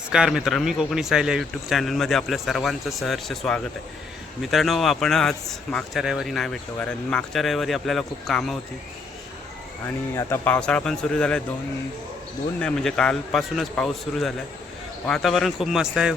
नमस्कार मित्र मी कोकणी साहिल या यूट्यूब चॅनलमध्ये आपल्या सर्वांचं सहर्ष स्वागत आहे. मित्रांनो आपण आज मागच्या रविवारी नाही भेटलो कारण मागच्या रविवारी आपल्याला खूप कामं होती. आणि आता पावसाळा पण सुरू झाला आहे दोन दोन नाही म्हणजे कालपासूनच पाऊस सुरू झाला आहे वातावरण खूप मस्त आहे.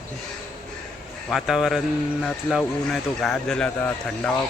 वातावरणातला ऊन आहे तो गायब झाला. आता थंडावा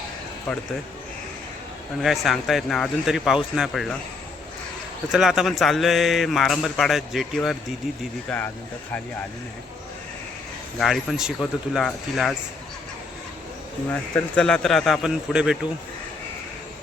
पडतो आहे पण काय सांगता येत नाही. अजून तरी पाऊस नाही पडला. तर चला आता आपण चाललो आहे मारंबर जेटीवर. दिदी दिदी काय अजून तर खाली आली नाही. गाडी पण शिकवतो तुला तिला आज. तर चला तर आता आपण पुढे भेटू.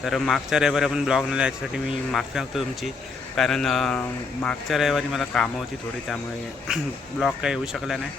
तर मागच्या रविवारी आपण ब्लॉग नाही याच्यासाठी मी माफी मागतो तुमची. कारण मागच्या रविवारी मला कामं होती थोडी त्यामुळे ब्लॉग काही येऊ शकला नाही.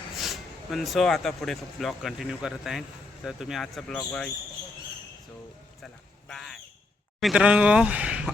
पण सो आता पुढे ब्लॉग कंटिन्यू करत आहे. तर तुम्ही आजचा ब्लॉग बाय सो चला. बाय मित्रांनो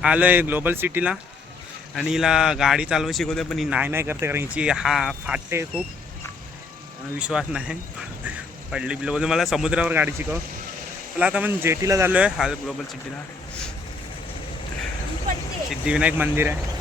आलो आहे ग्लोबल सिटीला. आणि हिला गाडी चालवा शिकवते पण ही नाही नाही करते कारण हिची हा फाटते खूप विश्वास नाही. पडली बिल. बोलते मला समुद्रावर गाडी शिकव. मला आता आपण जेटीला झालो आहे हा ग्लोबल सिटीला. सिद्धिविनायक मंदिर आहे.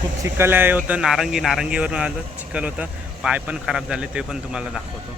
खूप चिखल आहे होतं. नारंगी नारंगीवरून आलं. चिखल होतं. पाय पण खराब झाले ते पण तुम्हाला दाखवतो.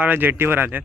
बाळा जेटीवर आले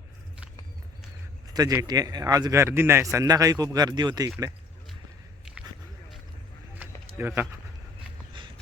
तर जेटी आहे. आज गर्दी नाही. संध्याकाळी खूप गर्दी होते इकडे. बघा.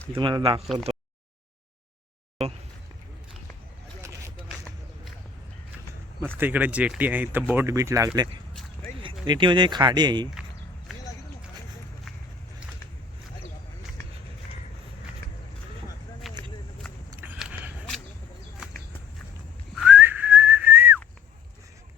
मी तुम्हाला दाखवतो. मस्त इकडे जेटी आहे. इथं बोट बीट लागले जेटी म्हणजे खाडी आहे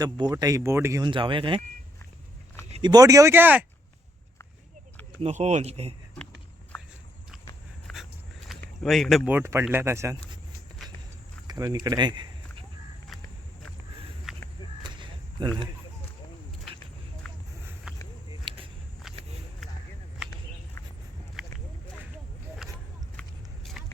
तर बोट आहे ही बोट घेऊन जाऊया काय? ही बोट घेऊ काय? नको बोलते. बाई इकडे बोट पडल्यात अशा कारण इकडे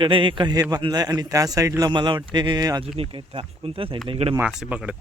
इकडे एक हे बांधलंय आणि त्या साईडला मला वाटते अजून एक आहे त्या. कोणत्या साईडला? इकडे मासे पकडत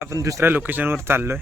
आपण दुसऱ्या लोकेशनवर चाललोय.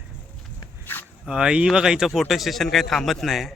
आहे ही बघा इथं फोटो सेशन काही थांबत नाही.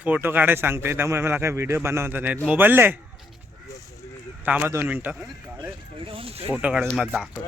फोटो काढाय सांगते त्यामुळे मला काय व्हिडिओ बनवता नाही मोबाईल आहे थांबा दोन मिनटं. फोटो काढायला मला दाखव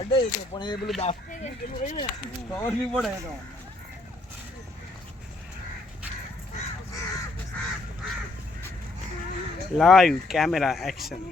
लाईव्ह कॅमेरा ॲक्शन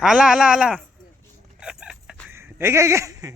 आला आला आला. हे काय काय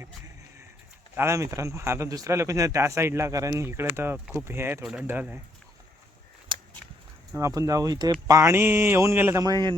चला मित्रांनो आता दुसऱ्या लोकेशन त्या साईडला कारण इकडे तर खूप हे आहे थोडं डल आहे. आपण जाऊ इथे. पाणी येऊन गेलं त्यामुळे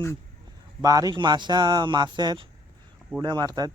बारीक माशा मासे आहेत. उड्या मारतात.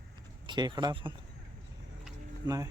खेकडा पण. नाही.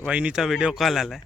वहिनीचा व्हिडिओ कॉल आलाय.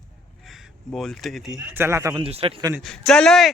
बोलते ती. चला आता आपण दुसऱ्या ठिकाणी. चलोय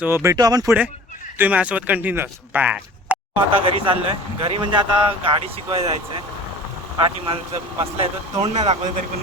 तो भेटू आपण पुढे. तुम्ही माझ्यासोबत कंटिन्यू बाय आता घरी चाललोय. घरी म्हणजे आता गाडी शिकवायला जायचंय. पाठी माणसं बसलाय तो. तोंड नाही दाखवत तरी पण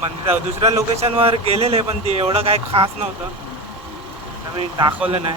मंदिर दुसऱ्या लोकेशनवर गेलेले पण ते एवढं काय खास नव्हतं. त्यामुळे दाखवलं नाही.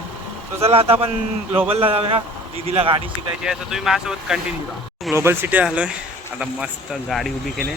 तो चला आता आपण ग्लोबलला जाऊया. दीदीला गाडी शिकायची आहे तर तुम्ही माझ्यासोबत कंटिन्यू राहा. ग्लोबल सिटी आलो आहे आता मस्त गाडी उभी केली.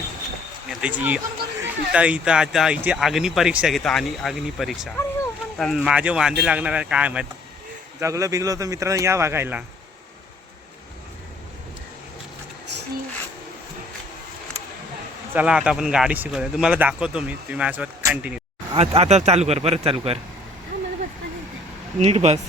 त्याची इथं इथं आता हिची अग्नी परीक्षा घेतो आणि अग्नी परीक्षा. तर माझे वांदे लागणार आहे काय माहीत. जगलो बिगलो तर मित्रांनो या बघायला. चला आता आपण गाडी शिकवतो तुम्हाला दाखवतो मी तुम्ही माझ्यासोबत कंटिन्यू आता चालू कर परत चालू कर. हा नीट बस.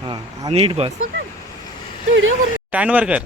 हां नीट बस. स्टँडवर कर.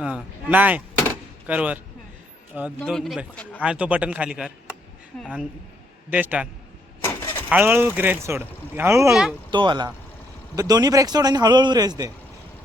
हां नाही. कर वर. अ, दोन्ही दोन. आणि तो बटन खाली कर. आणि दे स्टार्ट हळूहळू ग्रेस सोड. हळूहळू तो आला दोन्ही ब्रेक सोड आणि हळूहळू रेस दे.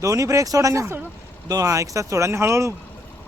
दोन्ही ब्रेक सोड आणि दोन हा एक साथ सोड आणि हळूहळू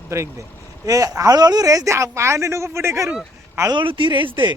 ब्रेक दे. ए हळूहळू रेस दे. पायाने नको पुढे करू. हळूहळू ती रेस दे.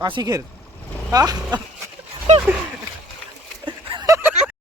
अशी.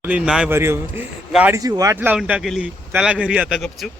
आपली नाही बरी. हो. गाडीची वाट लावून टाकली. चला घरी आता गपचूप.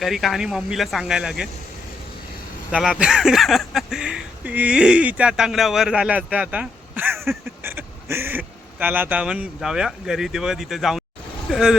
घरी कहाणी मम्मीला सांगायला लागेल? चला आता. हिच्या तांगड्या वर झाल्या असत्या आता. चला आता आपण जाऊया. घरी ते बघा तिथे जाऊन.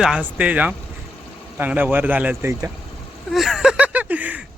हसते जाम तांगड्या वर झाल्या असत्या हिच्या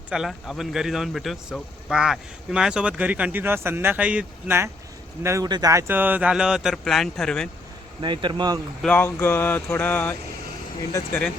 चला आपण घरी जाऊन भेटू. सो बाय मी माझ्यासोबत घरी कंटिन्यू संध्याकाळी संध्याकाळी नाही. संध्याकाळी कुठे जायचं झालं तर प्लॅन ठरवेन. नाहीतर मग ब्लॉग थोडं एंडच करेन.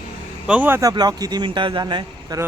बघू आता ब्लॉग किती मिनटात झाला आहे तर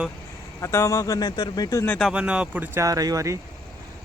आता मग नाहीतर भेटूच नाही तर आपण पुढच्या रविवारी.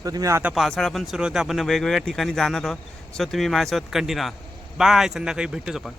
सो तुम्ही आता पावसाळा पण सुरू होते आपण वेगवेगळ्या ठिकाणी जाणार आहोत. सो तुम्ही माझ्यासोबत कंटिन्यू बाय संध्याकाळी भेटूच आपण.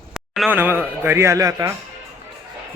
हो ना हो घरी आलो आता.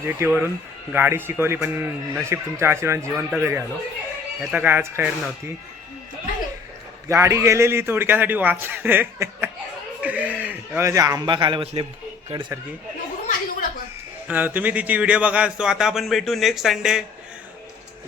जेटीवरून गाडी शिकवली पण नशीब तुमच्या आशीर्वाद जिवंत घरी आलो. याचा काय आज खैर नव्हती. गाडी गेलेली थोडक्यासाठी वाचले. आंबा खायला बसले कडसारखी तुम्ही तिची व्हिडिओ बघा. सो आता आपण भेटू नेक्स्ट संडे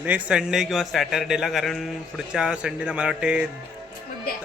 नेक्स्ट संडे किंवा सॅटरडेला कारण पुढच्या संडेला मला वाटते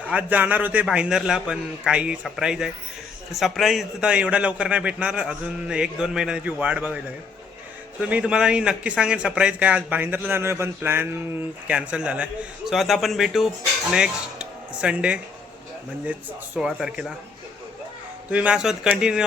आज जाणार होते भाईंदरला पण काही सरप्राईज आहे. सरप्राईज तर एवढ्या लवकर नाही भेटणार. अजून एक दोन महिन्याची वाट बघायला लागेल. सो मी तुम्हाला ही नक्की सांगेन सरप्राईज काय आज भाईंदरला जाणार आहे पण प्लॅन कॅन्सल झाला आहे सो आता आपण भेटू नेक्स्ट संडे म्हणजेच सोळा तारखेला. तुम्ही माझ्यासोबत कंटिन्यू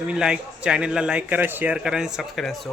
तुम्ही लाईक चॅनलला लाईक करा शेअर करा आणि सबस्क्राईब सो